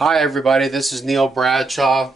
Hi everybody, this is Neil Bradshaw,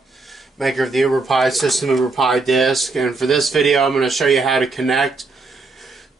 maker of the UberPiSystem, UberPi disk, and for this video I'm going to show you how to connect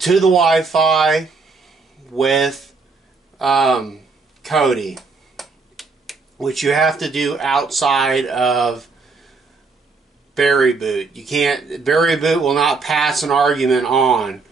to the Wi-Fi with um, Kodi, which you have to do outside of BerryBoot. You can't, BerryBoot will not pass an argument on.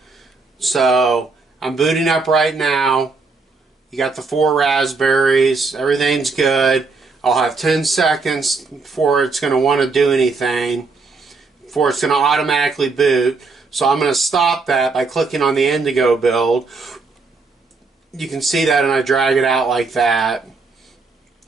So I'm booting up right now. You got the four raspberries, everything's good. I'll have 10 seconds before it's going to want to do anything, before it's going to automatically boot. So I'm going to stop that by clicking on the Indigo build. You can see that and I drag it out like that.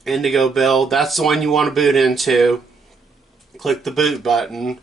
Indigo build, that's the one you want to boot into. Click the boot button.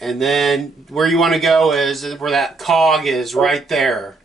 And then where you want to go is where that cog is right there.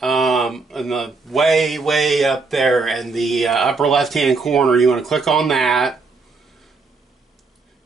Um, in the way, way up there in the uh, upper left hand corner. You want to click on that.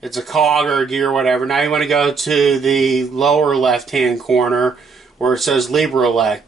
It's a cog or a gear or whatever. Now you want to go to the lower left hand corner where it says LibreELEC.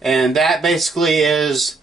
And that basically is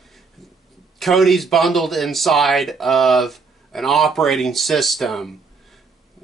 Kodi's bundled inside of an operating system.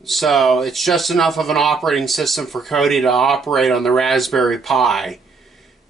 So it's just enough of an operating system for Kodi to operate on the Raspberry Pi.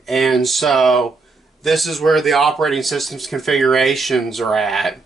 And so this is where the operating system's configurations are at.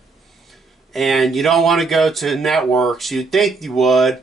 And you don't want to go to networks. You'd think you would,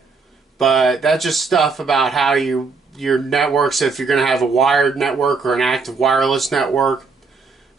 but that's just stuff about how you your networks, if you're going to have a wired network or an active wireless network,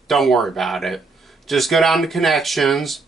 don't worry about it. Just go down to connections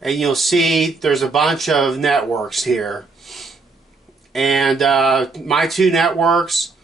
and you'll see there's a bunch of networks here. And uh, my two networks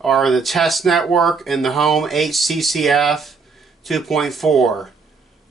are the test network and the home HCCF 2.4.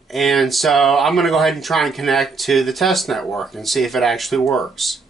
And so I'm going to go ahead and try and connect to the test network and see if it actually works.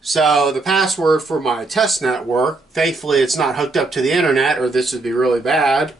So the password for my test network, thankfully it's not hooked up to the internet or this would be really bad,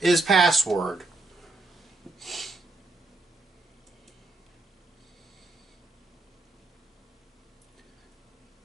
is password.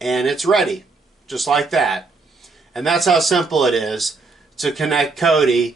And it's ready, just like that. And that's how simple it is to connect Kodi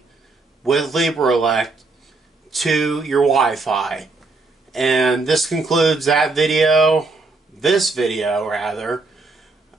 with LibreELEC to your Wi-Fi. And this concludes that video, this video rather,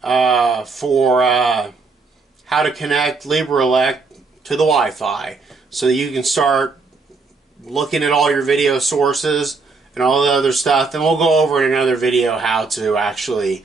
uh, for uh, how to connect LibreELEC to the Wi-Fi. So you can start looking at all your video sources and all the other stuff. And we'll go over in another video how to actually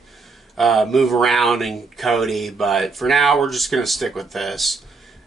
uh, move around in Kodi, but for now we're just going to stick with this.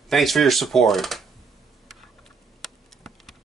Thanks for your support.